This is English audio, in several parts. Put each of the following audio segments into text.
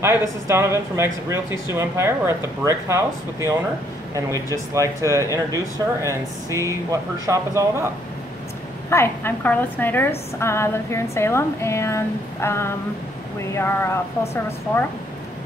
Hi, this is Donovan from Exit Realty Sioux Empire. We're at the Brickhouse with the owner, and we'd just like to introduce her and see what her shop is all about. Hi, I'm Carla Snyders. Uh, I live here in Salem, and um, we are a full-service floral.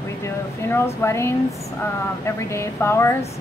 We do funerals, weddings, um, everyday flowers.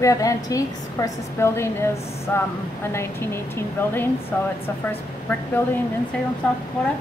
We have antiques. Of course, this building is um, a 1918 building, so it's the first brick building in Salem, South Dakota,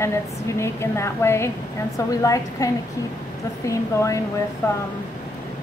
and it's unique in that way. And so we like to kind of keep the theme going with um,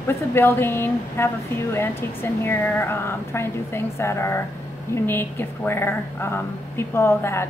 with the building. Have a few antiques in here. Um, try and do things that are unique giftware. Um, people that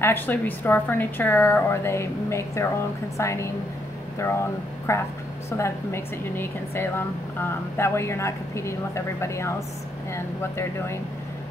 actually restore furniture or they make their own consigning, their own craft so that makes it unique in Salem. Um, that way you're not competing with everybody else and what they're doing.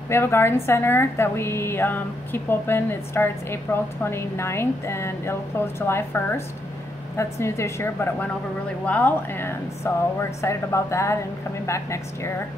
We have a garden center that we um, keep open. It starts April 29th and it'll close July 1st. That's new this year, but it went over really well, and so we're excited about that and coming back next year.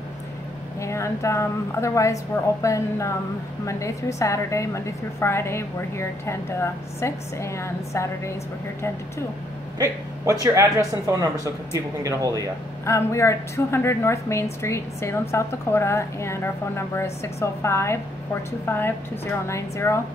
And um, otherwise, we're open um, Monday through Saturday, Monday through Friday. We're here 10 to 6, and Saturdays we're here 10 to 2. Great. What's your address and phone number so people can get a hold of you? Um, we are 200 North Main Street, Salem, South Dakota, and our phone number is 605 425 2090.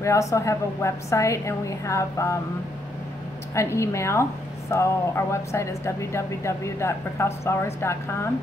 We also have a website and we have um, an email. So our website is www.brickhouseflowers.com.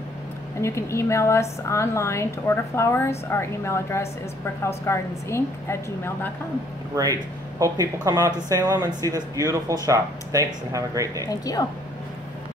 And you can email us online to order flowers. Our email address is brickhousegardensinc at gmail.com. Great. Hope people come out to Salem and see this beautiful shop. Thanks and have a great day. Thank you.